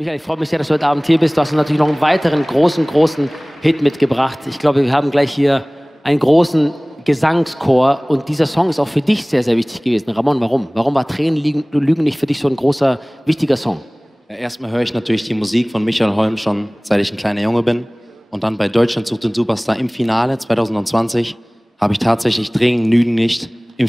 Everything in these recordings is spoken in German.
Michael, ich freue mich sehr, dass du heute Abend hier bist. Du hast uns natürlich noch einen weiteren großen, großen Hit mitgebracht. Ich glaube, wir haben gleich hier einen großen Gesangschor und dieser Song ist auch für dich sehr, sehr wichtig gewesen. Ramon, warum? Warum war Tränen liegen, Lügen nicht für dich so ein großer, wichtiger Song? Ja, erstmal höre ich natürlich die Musik von Michael Holm schon, seit ich ein kleiner Junge bin. Und dann bei Deutschland sucht den Superstar im Finale 2020 habe ich tatsächlich Tränen Lügen nicht im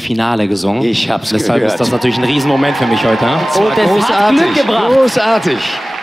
Finale gesungen. Ich hab's Deshalb gehört. ist das natürlich ein Riesenmoment für mich heute. ja? Und es hat Glück gebracht. Großartig.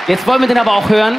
Jetzt wollen wir den aber auch hören.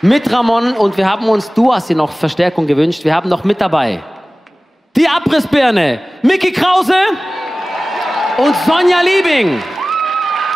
Mit Ramon und wir haben uns, du hast dir noch Verstärkung gewünscht, wir haben noch mit dabei die Abrissbirne, Mickey Krause und Sonja Liebing.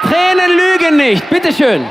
Tränen lügen nicht, bitteschön.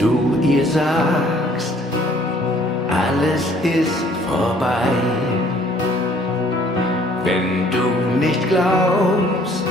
Du ihr sagst, alles ist vorbei. Wenn du nicht glaubst,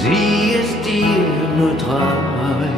sie ist dir nur treu.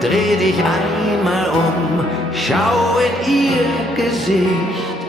Dreh dich einmal um, schau in ihr Gesicht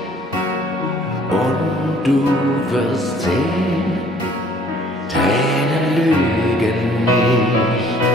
und du wirst sehen, Tränen lügen nicht.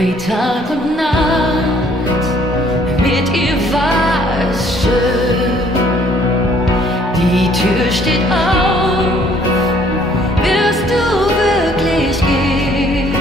Bei Tag und Nacht mit ihr war es schön. Die Tür steht auf, wirst du wirklich gehen?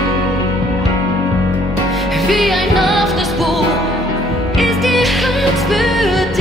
Wie ein offenes Buch ist ihr Herz für dich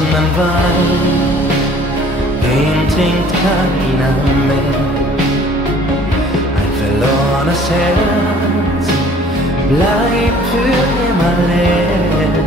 Vergossenen Wein, den trinkt keiner mehr. Ein verlorenes Herz bleibt für immer leer.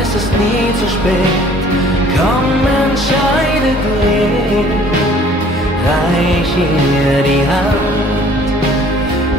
Es ist nie zu spät, komm, entscheide dich. Reich ihr die Hand,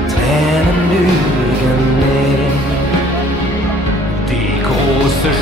Tränen lügen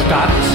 Stadt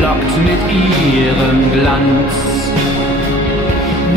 lockt mit ihrem Glanz.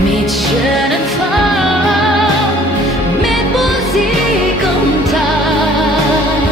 Mit schönen Frauen, mit Musik und Tanz.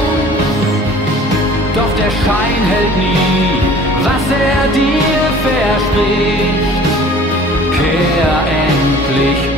Doch der Schein hält nie, was er dir verspricht. Kehr endlich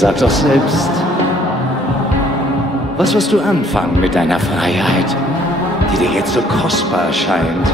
Sag doch selbst, was wirst du anfangen mit deiner Freiheit, die dir jetzt so kostbar erscheint?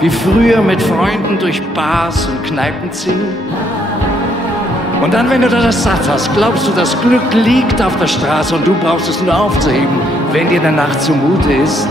Wie früher mit Freunden durch Bars und Kneipen ziehen? Und dann, wenn du das satt hast, glaubst du, das Glück liegt auf der Straße und du brauchst es nur aufzuheben, wenn dir der Nacht zumute ist?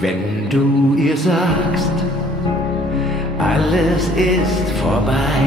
Wenn du ihr sagst, alles ist vorbei.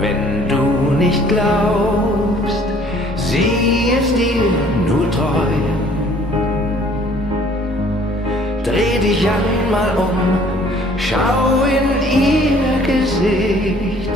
Wenn du nicht glaubst, sie ist dir nur treu. Dreh dich einmal um, schau in ihr Gesicht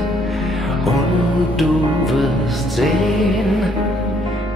und du wirst sehen,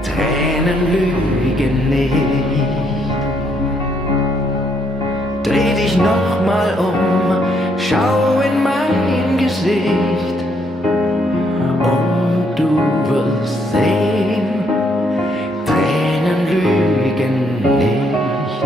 Tränen lügen nicht dreh dich nochmal um, schau in mein Gesicht und du wirst sehen, Tränen lügen nicht.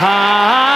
Ha!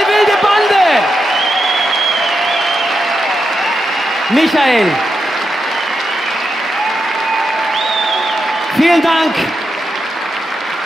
Seine wilde Bande. Michael. Vielen Dank.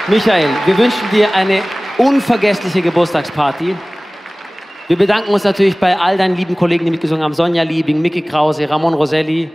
Michael, wir wünschen dir eine unvergessliche Geburtstagsparty. Wir bedanken uns natürlich bei all deinen lieben Kollegen, die mitgesungen haben. Sonja Liebing, Mickey Krause, Ramon Roselli.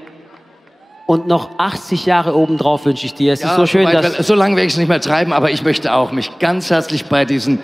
Und noch 80 Jahre obendrauf wünsche ich dir. Es ist so schön, dass... so lange werde ich es nicht mehr treiben, aber ich möchte auch mich ganz herzlich bei diesen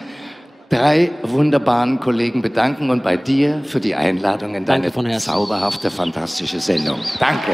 drei wunderbaren Kollegen bedanken und bei dir für die Einladung in deine zauberhafte, fantastische Sendung. Danke.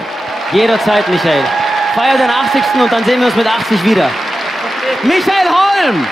Jederzeit, Michael. Feier deinen 80. und dann sehen wir uns mit 80 wieder. Michael Holm!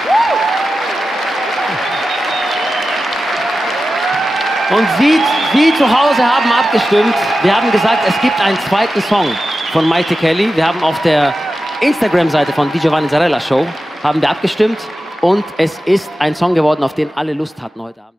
Und Sie, Sie zu Hause haben abgestimmt. Wir haben gesagt, es gibt einen zweiten Song von Maite Kelly. Wir haben auf der Instagram-Seite von Die Giovanni Zarella Show haben wir abgestimmt. Und es ist ein Song geworden, auf den alle Lust hatten heute Abend.